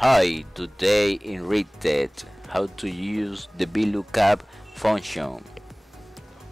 Hi, today in RITEC, how to use the VLOOKUP function.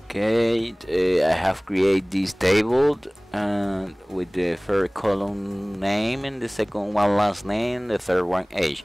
Okay, uh, I have created this table and with the first column name and the second one last name, the third one age.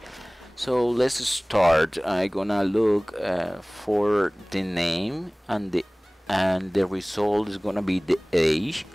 So let's start. I'm gonna look uh, for the name and the and the result is gonna be the age.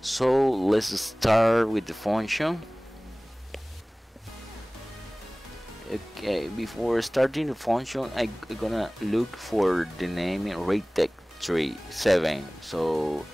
So let's start with the function okay before starting the function I gonna look for the name RITEC 37 so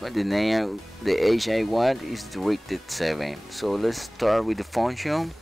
the name the age I want is RITEC 7 so let's start with the function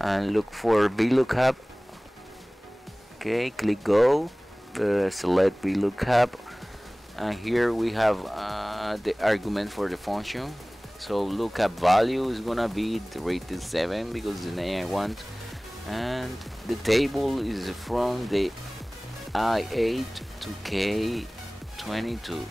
and look for VLOOKUP. Okay click go uh, select VLOOKUP. And here we have uh, the argument for the function. So lookup value is gonna be RITEC 7 because the name I want and the table is from the I8 to K22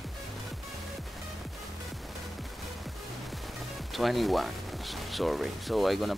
21 sorry. So I'm gonna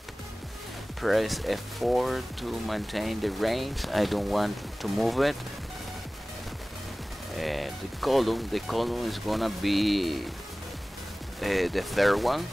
press F4 to maintain the range. I don't want to move it. Uh, the column the column is gonna be uh, the third one.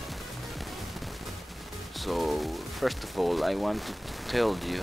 So first of all I want to tell you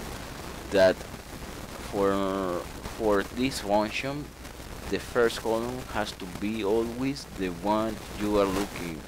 that for for this function the first column has to be always the one you are looking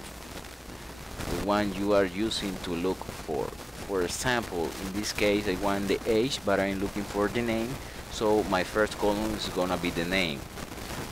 the one you are using to look for. For example in this case I want the age but I'm looking for the name so my first column is gonna be the name.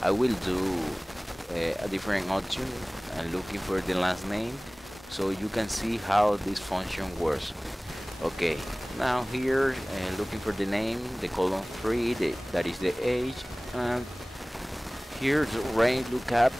I will do uh, a different option and looking for the last name so you can see how this function works. Okay now here uh, looking for the name the column 3 the, that is the age and here the range lookup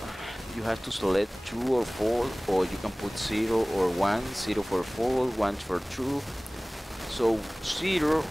you have to select true or false or you can put 0 or 1 0 for false 1 for true so 0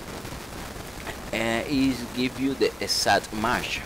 uh, is give you the exact match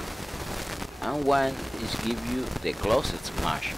and 1 is give you the closest match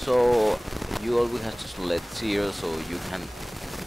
so you always have to select 0 so you can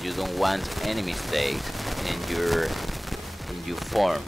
you don't want any mistakes in your in your form.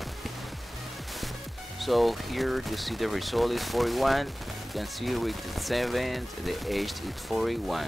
So here you see the result is 41 you can see with the 7 the age is 41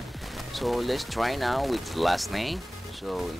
so let's try now with last name. So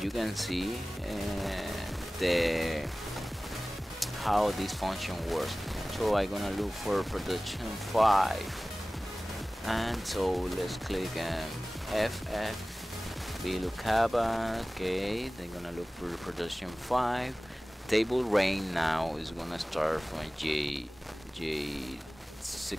you can see uh, the how this function works. So I'm gonna look for production 5 and so let's click um, FF VLOOKUP okay they're gonna look for production 5 table range now is gonna start from J J6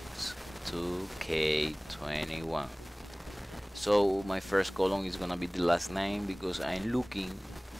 to K21 so my first column is gonna be the last name because I'm looking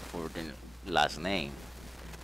for the last name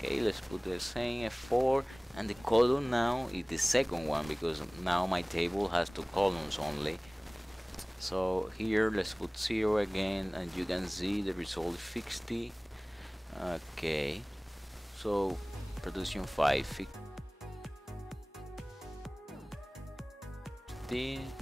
okay let's put the same F4 and the column now is the second one because now my table has two columns only. So here let's put 0 again and you can see the result 60 okay so production 5 50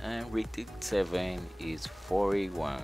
and rated 7 is 41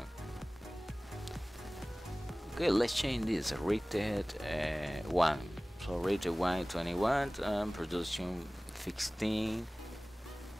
okay let's change this rated uh, 1 so rated 121 and um, production 16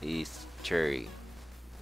is 30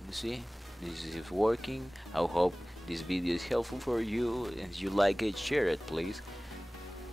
you see this is working. I hope this video is helpful for you. And if you like it share it please.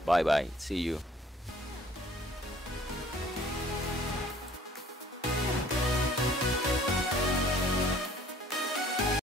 Bye bye see you